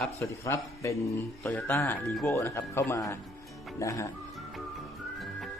ครับ สวัสดีครับ เป็น Toyota r e v o นะครับ เข้ามานะฮะ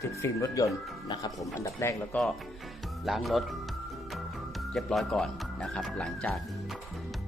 ติดฟิล์มรถยนต์นะครับ ผม อันดับแรกแล้วก็ล้างรถเรียบร้อยก่อนนะครับ หลังจาก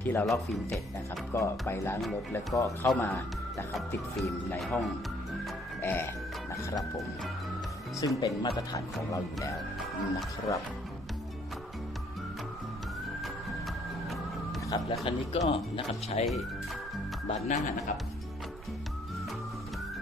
ที่เราลอกฟิล์มเสร็จนะครับ ก็ไปล้างรถแล้วก็เข้ามานะครับ ติดฟิล์มในห้องแอร์นะครับผม ซึ่งเป็นมาตรฐานของเราอยู่แล้วนะครับ ครับ และคันนี้ก็นะครับใช้บานหน้านะครับ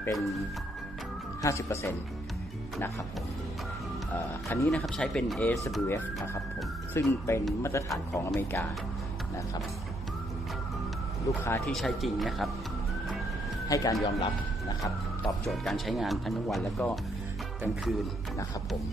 เป็น 50%นะครับผมคันนี้นะครับใช้เป็น ASWF นะครับผมซึ่งเป็นมาตรฐานของอเมริกานะครับ ลูกค้าที่ใช้จริงนะครับ ให้การยอมรับนะครับ ตอบโจทย์การใช้งานทั้งวันแล้วก็กลางคืนนะครับผม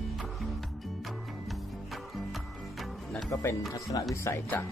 และก็เป็นทัศนวิสัยจาก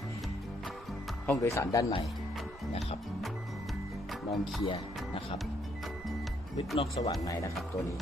ห้องโดยสารด้านในนะครับนอนเคลียร์นะครับลึกนอกสว่างในนะครับตัวนี้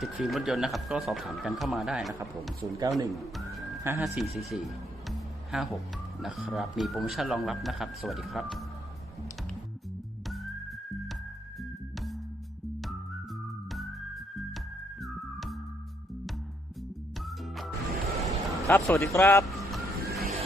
ติดฟิล์มรถยนต์นะครับ ก็สอบถามกันเข้ามาได้นะครับผม 091 554 44 56 นะครับ มีโปรโมชั่นรองรับนะครับ สวัสดีครับครับ สวัสดีครับ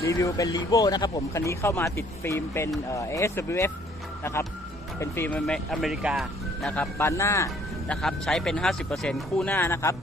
รีวิวเป็น r e v o นะครับผม คันนี้เข้ามาติดฟิล์มเป็นเอ่อ s w f นะครับ เป็นฟิล์มอเมอเมริกานะครับบานหน้า นะครับใช้เป็น 50%คู่หน้านะครับ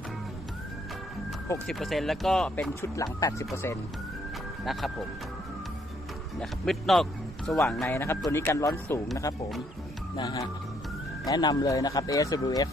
60%แล้วก็เป็นชุดหลัง 80%นะครับผมนะครับมืดนอกสว่างในนะครับ ตัวนี้กันร้อนสูงนะครับผมนะฮะแนะนำเลยนะครับ ASWF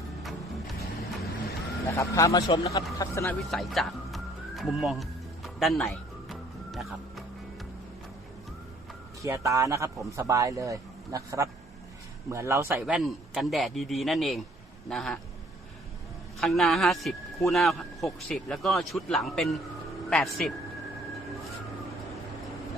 นะครับพามาชมนะครับ ทัศนวิสัยจากมุมมองด้านในนะครับเคลียร์ตานะครับผมสบายเลยนะครับ เหมือนเราใส่แว่นกันแดดดีๆ นั่นเอง นะฮะข้างหน้า 50 คู่หน้า 60 แล้วก็ชุดหลังเป็น 80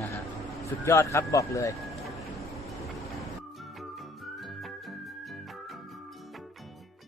นะฮะสุดยอดครับบอกเลย